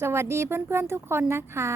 สวัสดีเพื่อนๆทุกคนนะคะ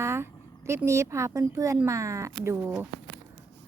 คลิปนี้พาเพื่อนๆมาดู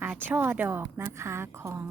อาช่อดอกนะคะของ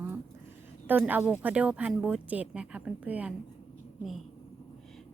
ต้นอะโวคาโดพันธุ์บูเจ็ดนะคะเพื่อนๆนี่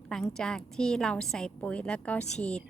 หลังจากที่เราใส่ปุ๋ยแล้วก็ฉีด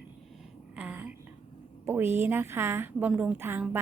อ่าปุ๋ยนะคะบำรุงทางใบ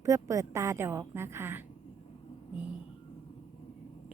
เพื่อเปิดตาดอกนะคะนี่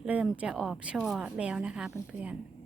เริ่มจะออกช่อแล้วนะคะเพื่อนๆ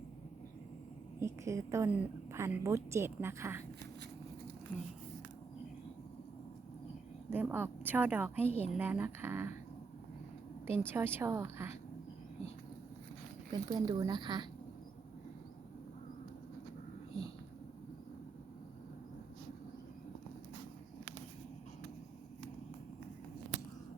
นี่คือต้นพันธุ์บูเจ็ดนะคะ เริ่มออกช่อดอกให้เห็นแล้วนะคะ เป็นช่อๆค่ะ เพื่อนๆดูนะคะ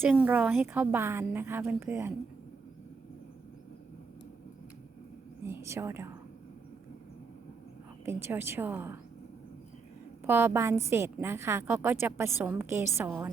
ซึ่งรอให้เขาบานนะคะเพื่อนๆ นี่ช่อดอก ออกเป็นช่อช่อๆ พอบานเสร็จนะคะเขาก็จะผสมเกสร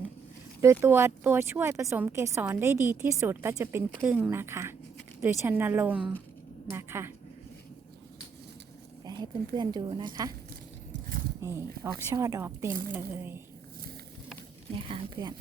โดยตัวตัวช่วยผสมเกสรได้ดีที่สุดก็จะเป็นพึ่งนะคะ หรือชนนรงนะคะเดี๋ยวให้เพื่อนๆดูนะคะ นี่ออกช่อดอกเต็มเลยนะคะเพื่อน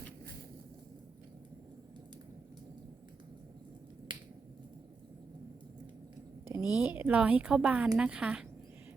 เดี๋ยวนี้รอให้เขาบานนะคะ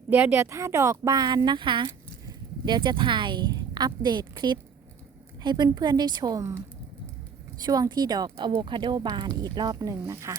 เดี๋ยวเดี๋ยวถ้าดอกบานนะคะ เดี๋ยวจะถ่ายอัปเดตคลิป ให้เพื่อนๆได้ชม ช่วงที่ดอกอะโวคาโดบานอีกรอบหนึ่งนะคะ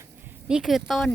นี่คือต้น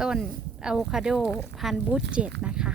ต้นอะโวคาโดพันบูธเจ็ดนะคะ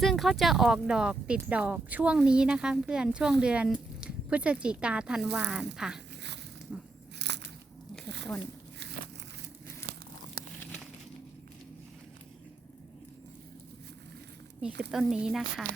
ซึ่งเขาจะออกดอกติดดอกช่วงนี้นะคะ เพื่อนช่วงเดือนพฤศจิกาธันวาค่ะนี่คือต้น นี่คือต้นนี้นะคะ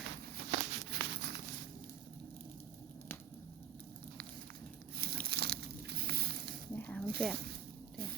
นะคะเพื่อนๆเนี่ย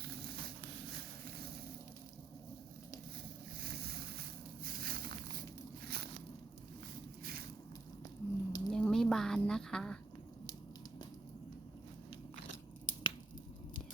อืมยังไม่บานนะคะ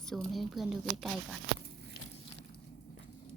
ซูมให้เพื่อนๆดูใกล้ๆก่อน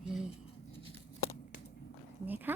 นี่เห็นไหมคะ